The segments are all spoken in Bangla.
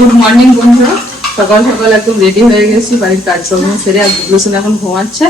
গুড মর্নিং বন্ধুরা। সকাল সকাল একদম রেডি হয়ে গেছি, বাড়ির কাজকর্ম সেরে আর গুলোসন এখন ঘুমাচ্ছে।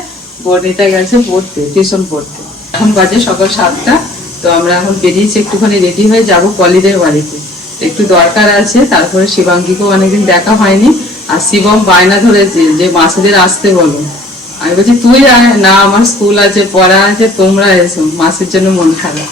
বর্ণিতা গেছে পড়তে টিউশন পড়তে এখন বাজে সকাল সাতটা, তো আমরা এখন বেরিয়েছি, একটুখানি রেডি হয়ে যাব কলিদের বাড়িতে। একটু দরকার আছে, তারপরে শিবাঙ্গীকেও অনেকদিন দেখা হয়নি। আর শিবম বায়না ধরেছে যে মাসিদের আসতে বলো। আমি বলছি, তুই না, আমার স্কুল আছে, পড়া আছে, তোমরা এসো, মাসির জন্য মন খারাপ।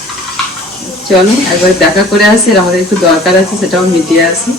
চলো, একবার দেখা করে আসি আমাদের একটু দরকার আছে, সেটাও মিটিয়ে আসি।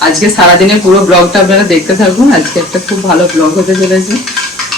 আজকে সারাদিনের পুরো ব্লগটা আপনারা দেখতে থাকুন। আজকে একটা খুব ভালো ব্লগ হতে চলেছে।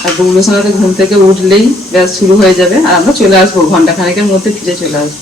আর গুগলোর সঙ্গে ঘুম থেকে উঠলেই ব্যাস শুরু হয়ে যাবে। আর আমরা চলে আসব ঘণ্টা খানেকের মধ্যে ফিরে চলে আসব।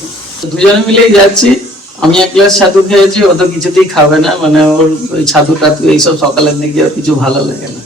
দুজনে মিলেই যাচ্ছি। আমি এক গ্লাস ছাতু খেয়েছি ও তো কিছুতেই খাবে না। মানে ওর ওই ছাতু টাতু এইসব সকালের দিকে ওর কিছু ভালো লাগে না।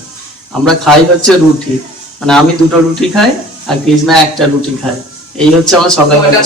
আমরা খাই হচ্ছে রুটি। মানে আমি দুটো রুটি খাই আর কৃষ্ণা একটা রুটি খায়। এই হচ্ছে আমার সকালবেলা।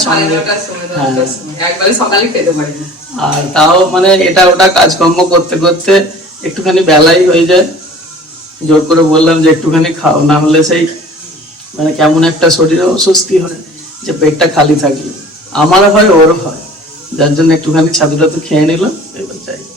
সকালে খেতে পারি না। আর তাও মানে এটা ওটা কাজকর্ম করতে করতে একটুখানি বেলাই হয়ে যায়। জোর করে বললাম যে একটুখানি খাও, না হলে সেই মানে কেমন একটা শরীরে অস্বস্তি হয় যে পেটটা খালি থাকলে। আমারও হয়, ওরও হয়। যার জন্য একটুখানি ছাতু টাতু খেয়ে নিলাম, এবার যাই।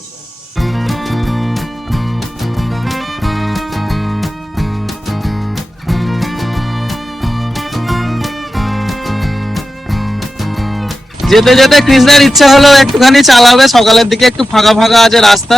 যেতে যেতে কৃষ্ণের ইচ্ছা হলো একটুখানি চালাবে, সকালের দিকে একটু ফাঁকা ফাঁকা আছে রাস্তা।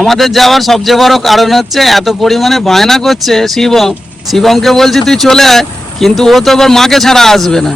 আমাদের যাওয়ার সবচেয়ে বড় কারণ হচ্ছে এত পরিমাণে বায়না করছে শিবম। শিবমকে বলছি, তুই চলে আয়। কিন্তু ও তো আবার মাকে ছাড়া আসবে না।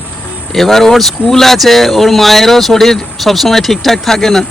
এবার ওর স্কুল আছে, ওর মায়েরও শরীর সবসময় ঠিকঠাক থাকে না।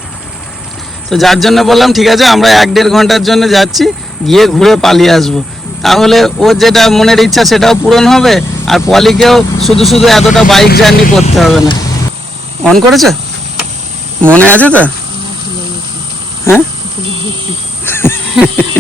তো যার জন্য বললাম, ঠিক আছে, আমরা এক দেড় ঘণ্টার জন্য যাচ্ছি, গিয়ে ঘুরে পালিয়ে আসব। তাহলে ওর যেটা মনের ইচ্ছা সেটাও পূরণ হবে, আর পলিকেও শুধু শুধু এতটা বাইক জার্নি করতে হবে না। অন করেছে? মনে আছে তো? হ্যাঁ?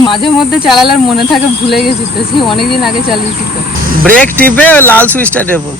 মাঝে মধ্যে চালালে আর মনে থাকে ভুলে গেছি তো সেই অনেকদিন আগে চালিয়েছি তো। ব্রেক টিপে লাল সুইচটা টেপো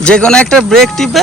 যে কোনো একটা ব্রেক টিপে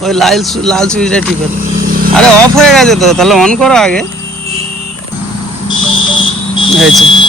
ওই লাল লাল সুইচটা টিপে। আরে অফ হয়ে গেছে তো তাহলে অন করো আগে। হয়েছে।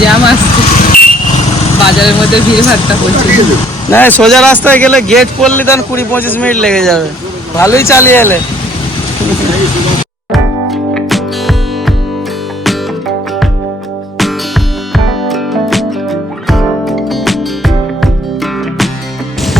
জ্যাম আসছে। বাজারের মধ্যে ভিড় ভাট্টা করছে। না সোজা রাস্তায় গেলে গেট পড়লে তখন কুড়ি পঁচিশ মিনিট লেগে যাবে। ভালোই চালিয়ে এলে।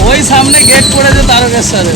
ওই সামনে গেট পড়েছে তারকেশ্বরে।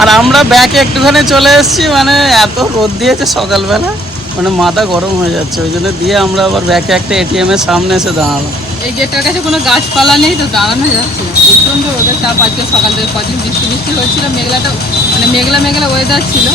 আর আমরা ব্যাকে একটুখানি চলে এসেছি মানে এত রোদ দিয়েছে সকালবেলা। মানে মাথা গরম হয়ে যাচ্ছে ওই জন্য দিয়ে আমরা আবার ব্যাকে একটা এটিএম এর সামনে এসে দাঁড়ালাম। এই গেটটার কাছে কোনো গাছপালা নেই তো দাঁড়ানো যাচ্ছে না। প্রচণ্ড রোদের তাপ আজকে সকাল থেকে কদিন বৃষ্টি বৃষ্টি হচ্ছিল মেঘলাটা মানে মেঘলা মেঘলা ওয়েদার ছিল।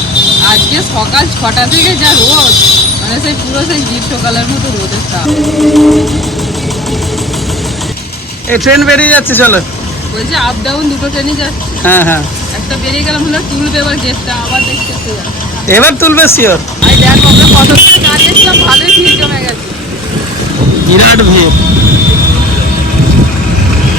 আজকে সকাল ছটা থেকে যা রোদ মানে সেই পুরো সেই গ্রীষ্মকালের মতো রোদের তাপ। এই ট্রেন বেরিয়ে যাচ্ছে চলো। বলছে আপ ডাউন দুটো ট্রেনই যাচ্ছে। হ্যাঁ হ্যাঁ। একটা বেরিয়ে গেলাম হলো তুলবে এবার গেটটা আবার দেখতে এবার তুলবে শিওর আর দেখ আমরা কতক্ষণ দাঁড়িয়েছিলাম ভালোই ভিড় জমে গেছে। বিরাট ভিড়।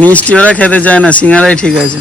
মিষ্টি ওরা খেতে চায় না সিঙ্গারাই ঠিক আছে।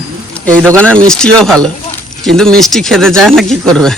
এই দোকানের মিষ্টিও ভালো কিন্তু মিষ্টি খেতে চায় না কি করবে?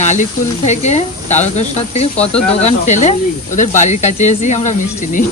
নালিকুল থেকে তারকেশ্বর থেকে কত দোকান ফেলে ওদের বাড়ির কাছে এসেই আমরা মিষ্টি নিই।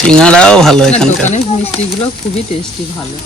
সিঙ্গারাও ভালো এখানকার। দোকানের মিষ্টিগুলো খুবই টেস্টি ভালো।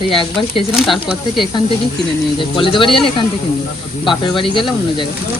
সেই একবার খেয়েছিলাম তারপর থেকে এখান থেকেই কিনে নিয়ে যাই কলেজের বাড়ি গেলে এখান থেকে নিই বাপের বাড়ি গেলে অন্য জায়গা থেকে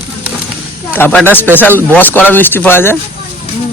তারপর একটা স্পেশাল বস করা মিষ্টি পাওয়া যায়।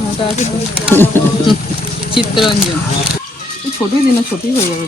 ওটা আছে চিত্তরঞ্জন। ছোটই দিন ছোটই হয়ে যাবে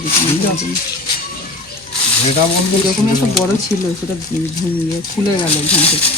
একটা বড় ছিল সেটা ভেঙে খুলে গেল ওখান থেকে।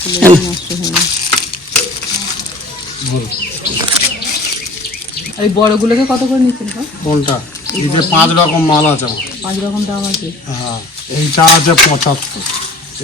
খুলে গিয়ে নষ্ট হয়ে গেল। আর এই বড়গুলোকে কত করে নিচ্ছেন তো কোনটা এতে পাঁচ রকম মাল আছে। আমার। পাঁচ রকম দাম আছে। হ্যাঁ এইটা আছে পঁচাত্তর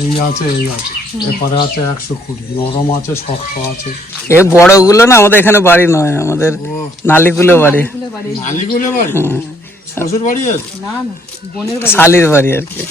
এই আছে এই আছে। এরপরে আছে একশো কুড়ি নরম আছে শক্ত আছে। এই বড়গুলো না আমাদের এখানে বাড়ি নয় আমাদের নালিগুলো বাড়ি। নালিগুলো বাড়ি? শ্বশুর বাড়ি আছে? না না বোনের বাড়ি। শালির বাড়ি আর কি।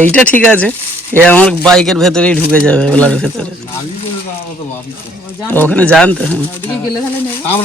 এইটা ঠিক আছে। এ আমার বাইকের ভেতরেই ঢুকে যাবে ওলার ভেতরে। তো আমরা তো। তো। ওখানে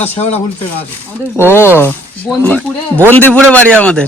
শেওড়া আছি আমাদের ও বন্দিপুরে। বাড়ি আমাদের।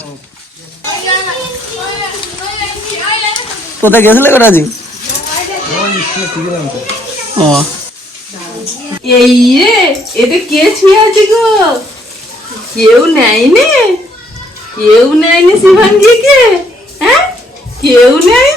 কোথায় গেছিলে গো রাজীব? ও। এই রে কে ছুঁয়ে আছে গো? কেউ নেয়নি? কেউ নেয়নি শিবাঙ্গীকে? হ্যাঁ? কেউ নেয়নি?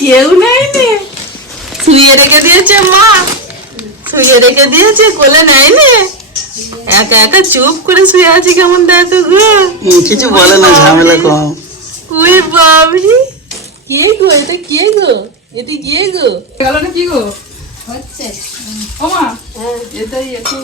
কেউ নেয়নি শুয়ে রেখে দিয়েছে মা। শুয়ে রেখে দিয়েছে কোলে নেয়নি একা একা চুপ করে শুয়ে আছে কেমন দেখো গো। কিছু বলে না ঝামেলা কম। ওই বাবরি? কে গো এটা কে গো? এটা কে গো? গেল না কি গো? হচ্ছে। ওমা এটাই একটু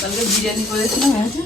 কালকে বিরিয়ানি করেছিলাম আছে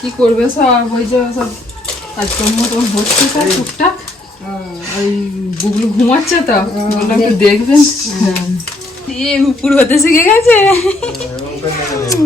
কি করবে সব? ওই যে সব কাজকর্ম তোমার হচ্ছে সব টুকটাক। ওই বুগলু ঘুমাচ্ছে তো। বললাম একটু দেখবেন। ইয়ে উপর হতে শিখে গেছে।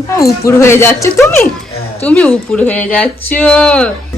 হ্যাঁ, উপর হয়ে যাচ্ছে তুমি। তুমি উপর হয়ে যাচ্ছ।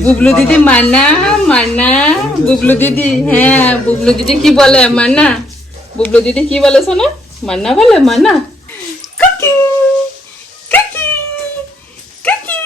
বুবলু দিদি মানা মানা বুবলু দিদি। হ্যাঁ বুবলু দিদি কি বলে মানা বুবলু দিদি কি বলে শোনো? মান্না বলে মানা কাকি কাকি কাকি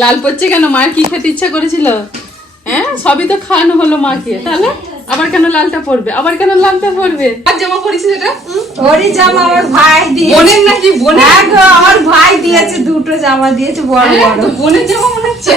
লাল পড়ছে কেন? মার কি খেতে ইচ্ছা করেছিল? হ্যাঁ? সবই তো খাওয়ানো হলো মাকে। তাহলে? আবার কেন লালটা পড়বে? আবার কেন লালটা পড়বে? আর জামা পড়েছিস এটা ওরই জামা আমার ভাই দিয়ে বোনের নাকি? বোনের? হ্যাঁ গো, আমার ভাই দিয়েছে দুটো জামা দিয়েছে বড় হ্যাঁ, বড়। তো বোনের জামা মনে হচ্ছে?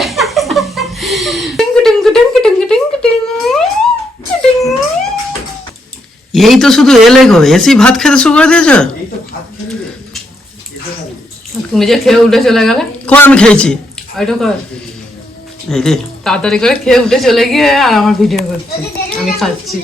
টিঙ্কু টিঙ্কু টিঙ্কু টিঙ্কু টিঙ্কু টিং, টিং। এই তো শুধু এলে গো এসি ভাত খেতে শুরু করে দিয়েছ? তুমি যে খেয়ে উঠে চলে গেলে? আমি খেয়েছি? তাড়াতাড়ি করে খেয়ে উঠে চলে গিয়ে আর আমার ভিডিও করছে। আমি খাচ্ছি।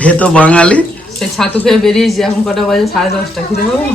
ভেতো বাঙালি। সেই ছাতু খেয়ে বেরিয়েছি এখন কটা বাজে? সাড়ে দশটা। খিদে পাবো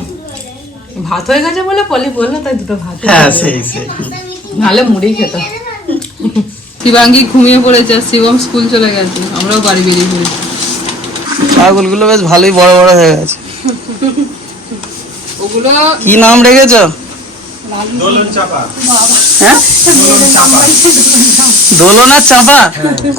ভাত হয়ে গেছে বলে পলি বলল তাই দুটো ভাত হ্যাঁ সেই সেই। নাহলে মুড়ি খেতাম। শিবাঙ্গী ঘুমিয়ে পড়েছে শিবম স্কুল চলে গেছে। আমরাও বাড়ি বেরিয়ে পড়েছি। ছাগলগুলো বেশ ভালোই বড় বড় হয়ে গেছে। ওগুলো কি নাম রেখেছ? দোলন আর চাপা?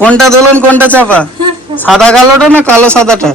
কোনটা দোলন কোনটা চাপা? সাদা কালোটা না কালো সাদাটা?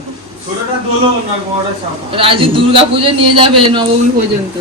রাজু দুর্গা পুজো নিয়ে যাবে নবমী পর্যন্ত।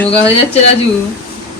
রোগা হয়ে যাচ্ছে রাজু।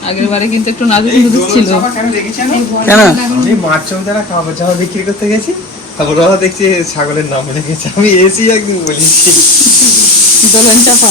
আগের বারে কিন্তু একটু নাজুক ছিল। কেন আমি মাছ চৌদারা কাপড় জামা বিক্রি করতে গেছি। তারপর ওরা দেখছি ছাগলের নাম রেখেছে আমি এসি একদিন বলেছি দোলন চাপা।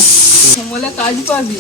বলে কাজ পাবি।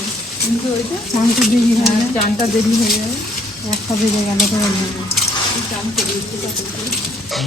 কিন্তু ওই যে চানটা দেরি হয়ে চানটা দেরি হয়ে যাবে একটা বেজে গেল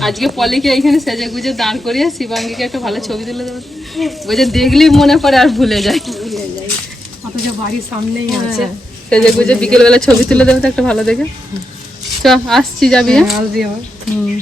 আজকে পলিকে এইখানে সেজে গুজে দাঁড় করিয়ে শিবাঙ্গীকে একটা ভালো ছবি তুলে দেবো। বলছে দেখলি মনে পড়ে আর ভুলে যায়। অথচ বাড়ির সামনেই আছে। সেজে গুজে বিকেল বেলা ছবি তুলে দেবো তো একটা ভালো দেখে। চ আসছি যাবি হ্যাঁ? আসবি আমার হুম।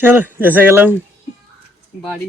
চলো এসে গেলাম। বাড়ি।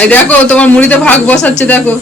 এই দেখো তোমার মুড়িতে ভাগ বসাচ্ছে দেখো।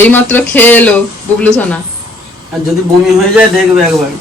এই মাত্র খেয়ে এলো বুবলু সোনা। আর যদি বমি হয়ে যায় দেখবে একবার।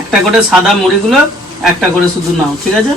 একটা করে সাদা মুড়িগুলো একটা করে শুধু নাও ঠিক আছে?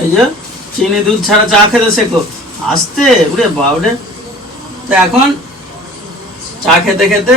এই যে চিনি দুধ ছাড়া চা খেতে শেখো। আসতে উরে বাবরে তো এখন চা খেতে খেতে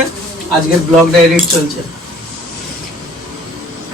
আজকের ব্লগটা এডিট চলছে।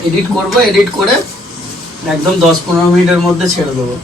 এডিট করব এডিট করে একদম দশ পনেরো মিনিটের মধ্যে ছেড়ে দেবো।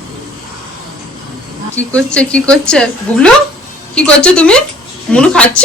কি করছে কি করছে? বুবলু কি করছ তুমি? মুড়ি খাচ্ছ?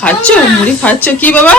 খাচ্ছ? মুড়ি খাচ্ছ? কি বাবা?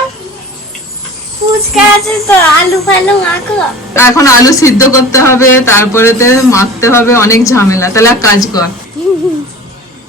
এখন আলু সিদ্ধ করতে হবে তারপরে মাখতে হবে অনেক ঝামেলা। তাহলে এক কাজ কর।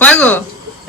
কয় গো?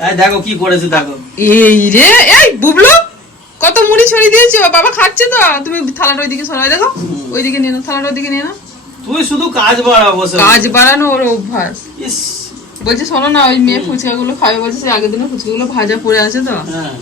এই দেখো কি করেছে দেখো। এই রে এই বুবলু! কত মুড়ি ছড়িয়ে দিয়েছ? বাবা খাচ্ছে তো। তুমি থালাটা ওইদিকে সরাই দেখো ওইদিকে নিয়ে নাও থালাটা ওইদিকে নিয়ে নাও। তুই শুধু কাজ বাড়া বসে কাজ বাড়ানো ওর অভ্যাস। বলছে শোনো না ওই মেয়ে ফুচকা গুলো খাবে। বলছে সেই আগের দিনে ফুচকা গুলো ভাজা পড়ে আছে তো। হ্যাঁ।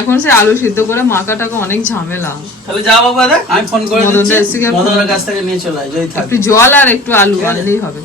এখন সে আলু সিদ্ধ করে মাখা টাকা অনেক ঝামেলা। তাহলে যা বাবা দেখ আমি ফোন করে দিচ্ছি। মদনের কাছ থেকে নিয়ে চলে আয় যদি থাকে। একটু জল আর একটু আলু আনলেই হবে।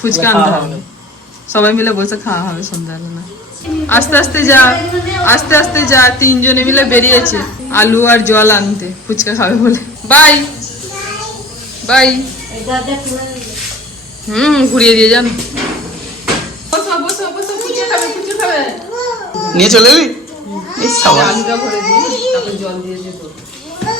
ফুচকা আনতে হবে। হবে। সবাই মিলে বসে খাওয়া হবে সন্ধ্যাবেলা। আস্তে আস্তে যা আস্তে আস্তে যা তিনজনে মিলে বেরিয়েছে। আলু আর জল আনতে ফুচকা খাবে বলে। বাই। বাই। হুম ঘুরিয়ে দিয়ে যান। নিয়ে চলে এলি?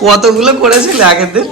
কতগুলো করেছিলে আগের দিন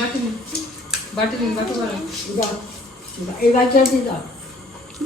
বাটি নিন বাটি নিন বাটি বাড়ান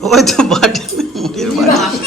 ওই তো বাটি মুড়ির বাটি।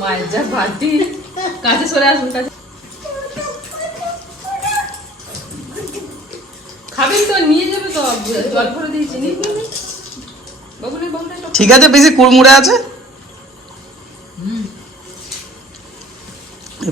মায়ের যা বাটি। কাছে সরে আসুন কাছে। খাবেন তো নিয়ে যাবে তো জল ভরে দিয়েছি নিন নিন, নিন। বাবুলি বাবুলি একটু ঠিক আছে বেশি কুড়মুড়ে আছে?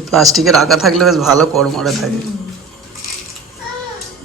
প্লাস্টিকের আঁকা থাকলে বেশ ভালো কড়মড়ে থাকে।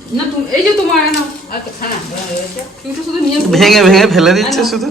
না তুমি এই যে তোমার না আচ্ছা হ্যাঁ তুমি তো শুধু? নিয়ে ভেঙে ভেঙে ফেলে দিচ্ছে শুধু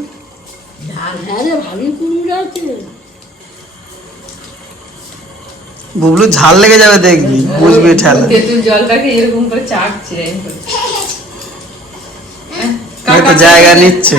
বুবলু ঝাল লেগে যাবে দেখবি বুঝবি ঠেলা। তেঁতুল জলটাকে এরকম করে চাটছে। করে। হ্যাঁ, জায়গা নিচ্ছে।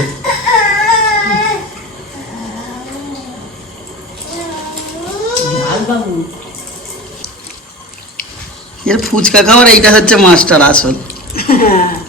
এর ফুচকা খাওয়ার এইটা হচ্ছে মাস্টার আসল।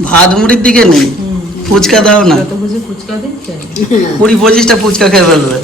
ভাত মুড়ির দিকে নেই। ফুচকা দাও না। কুড়ি পঁচিশটা ফুচকা খেয়ে ফেলবে।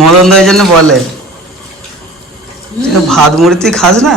মদন দা এই জন্য বলে তুই ভাত মুড়ি তুই খাস না?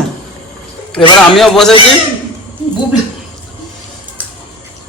এবার আমিও বসেছি। বুবলি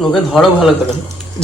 ওকে ধরো ভালো করে।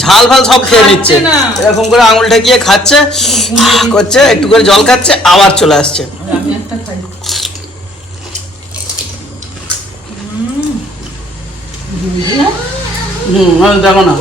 ঝাল ফাল সব খেয়ে নিচ্ছে। এরকম করে আঙুল ঠেকিয়ে খাচ্ছে করছে একটু করে জল খাচ্ছে আবার চলে আসছে আমি একটা খাই হুম আমি দেখো না।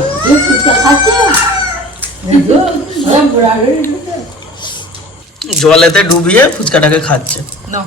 জলেতে ডুবিয়ে ফুচকাটাকে খাচ্ছে। না।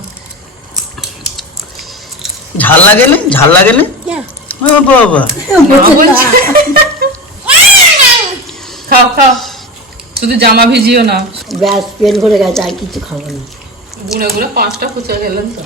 ঝাল লাগেনি? ঝাল লাগেনি? ও বাবা। খাও খাও। শুধু জামা ভিজিও না। ব্যাস পেট ভরে গেছে আর কিছু খাব না। গুনে গুনে পাঁচটা ফুচকা খেলেন তো।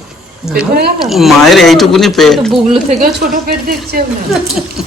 মায়ের এইটুকুনি পেট। বুবলু থেকেও ছোট পেট দেখছি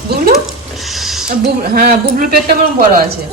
বুবলু? আর বুবলু- হ্যাঁ পেটটা বরং বড় আছে?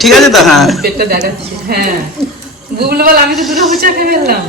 ঠিক আছে তো? হ্যাঁ। পেটটা দেখাচ্ছি হ্যাঁ। বুবলু বল আমি তো দুটো ফুচকা খেয়ে ফেললাম।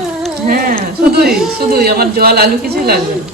হ্যাঁ শুধুই শুধুই আমার জল আলু কিছুই লাগবে না।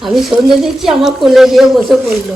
আমি সন্ধ্যে দেখছি আমার কোলে গিয়ে বসে পড়ল।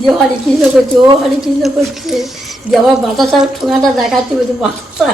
যে হরে কৃষ্ণ করছে ও হরে কৃষ্ণ করছে। যে আমার বাতাসার ঠোঙাটা দেখাচ্ছে বলছে বাতাসা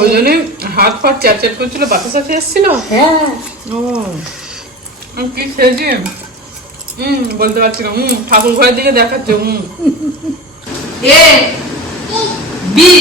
ওই জন্যই হাত ফাট চ্যাট চ্যাট করছিল বাতাসা খেয়ে এসছিল? হ্যাঁ। ও কি খেয়েছি? হুম বলতে পারছি না। হুম ঠাকুর ঘরের দিকে দেখাচ্ছে হুম। A B.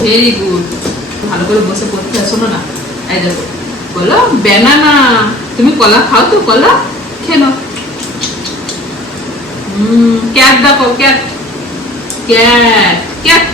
ভেরি গুড ভালো করে বসে পড়তে আসো না। এই দেখো বলো ব্যানানা তুমি কলা খাও তো কলা খেয়ে নাও। হুম ক্যাট দেখো ক্যাট। Cat cat.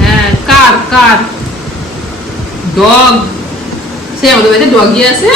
হ্যাঁ কার কার? ডগ। সে আমাদের বাড়িতে ডগি আছে।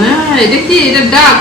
হ্যাঁ এটা কি? এটা ডাক।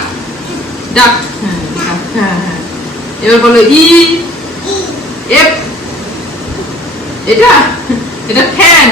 ডাক। হ্যাঁ হ্যাঁ এবার বলো ই, এফ। এটা? এটা ফ্যান।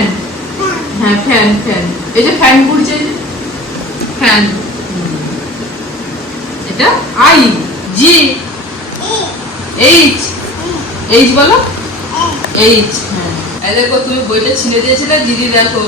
হ্যাঁ ফ্যান ফ্যান। এই যে ফ্যান ঘুরছে ফ্যান। এটা আই, জি, এইচ। এইচ বলো। এইচ হ্যাঁ। এই দেখো তুমি বইটা ছিঁড়ে দিয়েছিলে দিদি দেখো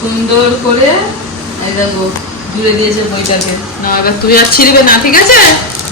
সুন্দর করে এই দেখো জুড়ে দিয়েছে বইটাকে। না এবার তুই আর ছিঁড়বে না ঠিক আছে?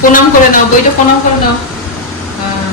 প্রণাম করে নাও বইটা প্রণাম করে নাও। হ্যাঁ।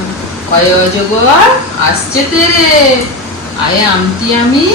অয় অজগর আসছে তেরে আয়ে আমটি আমি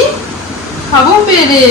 খাব পেরে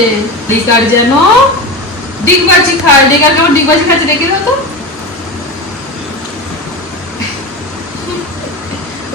ডিকার যেন ডিগবাজি খায়। ডিকার কেমন ডিগবাজি খাচ্ছে দেখে দাও তো।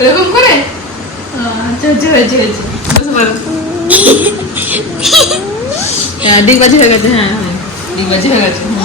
এরকম করে? হয়েছে হয়েছে হয়েছে হ্যাঁ ডিগবাজি হয়ে গেছে হ্যাঁ ডিগবাজি গেছে হুম।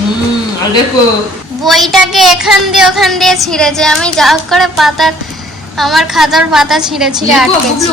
হুম আর দেখো। বইটাকে এখান দিয়ে ওখান দিয়ে ছিঁড়েছে আমি যা করে পাতার আমার খাতার পাতা ছিঁড়ে ছিঁড়ে আটকেছি।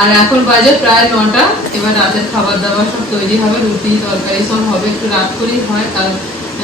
আর এখন বাজে প্রায় নটা। এবার রাতের খাবার দাবার সব তৈরি হবে রুটি তরকারি সব হবে। একটু রাত করেই হয় কারণ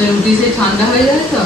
রুটি সেই ঠান্ডা হয়ে যায় তো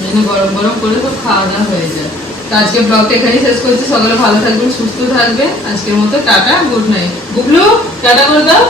জন্য গরম গরম করে সব খাওয়া দাওয়া হয়ে যায়। আজকে ব্লগটা এখানেই শেষ করছি। সকালে ভালো থাকবেন, সুস্থ থাকবেন। আজকের মতো tata, good night. Bublu tata করে দাও।